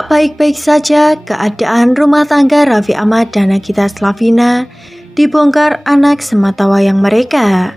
baik-baik saja, keadaan rumah tangga Raffi Ahmad dan Nagita Slavina dibongkar anak semata wayang mereka.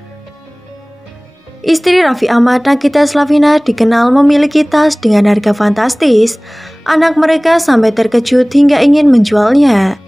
Istri Raffi Ahmad Nagita Slavina dikenal memiliki tas dengan harga fantastis. Anak mereka sampai terkejut hingga ingin menjualnya.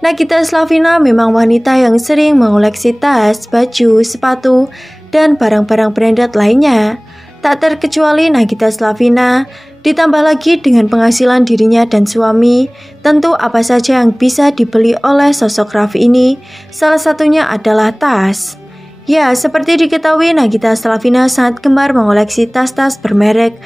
Nagita Slavina memang wanita yang sering mengoleksi tas, baju, sepatu, dan barang-barang branded lainnya. Tak terkecuali Nagita Slavina, ditambah lagi dengan penghasilan dirinya dan suami, tentu apa saja yang bisa dibeli oleh sosok Raffi ini, salah satunya adalah tas. Ya, seperti diketahui Nagita Slavina sangat gemar mengoleksi tas-tas bermerek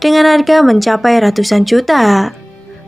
dengan harga mencapai ratusan juta.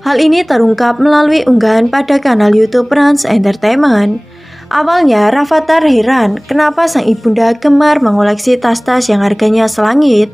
Hal ini terungkap melalui unggahan pada kanal YouTube Rans Entertainment. Awalnya, Rafathar heran kenapa sang ibunda gemar mengoleksi tas-tas yang harganya selangit.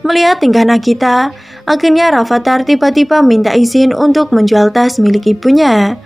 Melihat tingkah Nagita, akhirnya Rafathar tiba-tiba minta izin untuk menjual tas milik ibunya.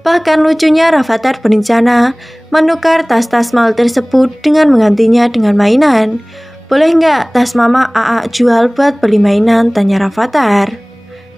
Bahkan lucunya Rafathar berencana menukar tas-tas mal tersebut dengan menggantinya dengan mainan. Boleh nggak tas mama AA jual buat beli mainan? Tanya Rafathar.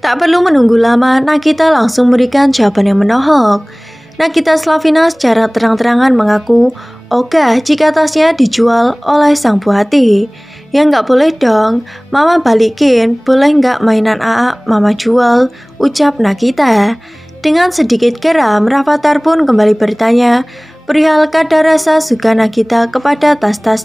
Tak perlu menunggu lama, Nagita langsung memberikan jawaban yang menohok. Nagita Slavina secara terang-terangan mengaku, Oga jika tasnya dijual oleh sang buah hati. Ya nggak boleh dong, mama balikin, boleh nggak mainan AA mama jual, ucap Nagita. Dengan sedikit geram, Rafathar pun kembali bertanya, perihal kadar rasa suka Nagita kepada tas-tas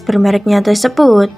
bermereknya tersebut.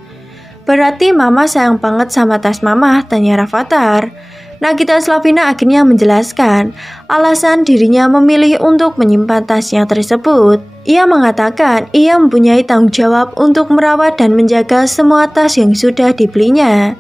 Berarti mama sayang banget sama tas mama, tanya Rafathar. Nagita Slavina akhirnya menjelaskan alasan dirinya memilih untuk menyimpan tasnya tersebut. Ia mengatakan ia mempunyai tanggung jawab untuk merawat dan menjaga semua tas yang sudah dibelinya.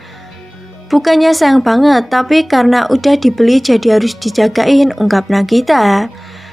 Bukannya sayang banget, tapi karena udah dibeli jadi harus dijagain, ungkap Nagita.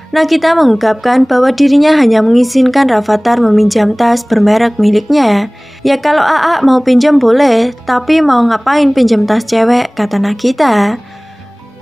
Nagita mengungkapkan bahwa dirinya hanya mengizinkan Rafathar meminjam tas bermerek miliknya. Ya kalau AA mau pinjam boleh, tapi mau ngapain pinjam tas cewek, kata Nagita.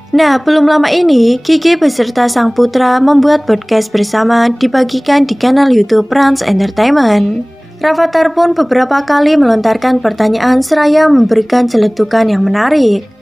Nah, belum lama ini, Kiki beserta sang putra membuat podcast bersama dibagikan di kanal YouTube Rans Entertainment. Rafathar pun beberapa kali melontarkan pertanyaan seraya memberikan celetukan yang menarik.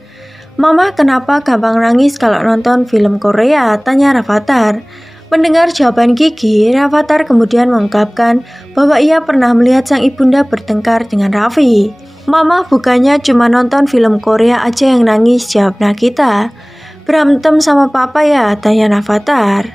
Mama kenapa gampang nangis kalau nonton film Korea? Tanya Rafathar. Mendengar jawaban Gigi, Rafathar kemudian mengungkapkan bahwa ia pernah melihat sang ibunda bertengkar dengan Raffi. Mama bukannya cuma nonton film Korea aja yang nangis, jawab Nagita. Berantem sama papa ya? Tanya Rafathar.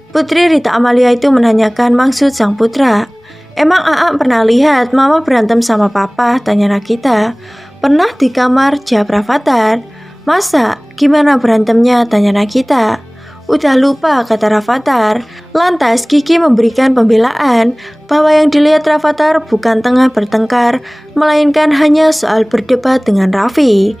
Putri Rita Amalia itu menanyakan maksud sang putra. Emang AA pernah lihat mama berantem sama papa? Tanya Nagita. Pernah di kamar jawab Rafathar. Masa? Gimana berantemnya? Tanya Nagita. Udah lupa, kata Rafathar. Lantas Kiki memberikan pembelaan bahwa yang dilihat Rafathar bukan tengah bertengkar, melainkan hanya soal berdebat dengan Raffi.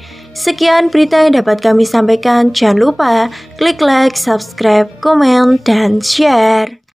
Sekian berita yang dapat kami sampaikan. Jangan lupa klik like, subscribe, komen, dan share.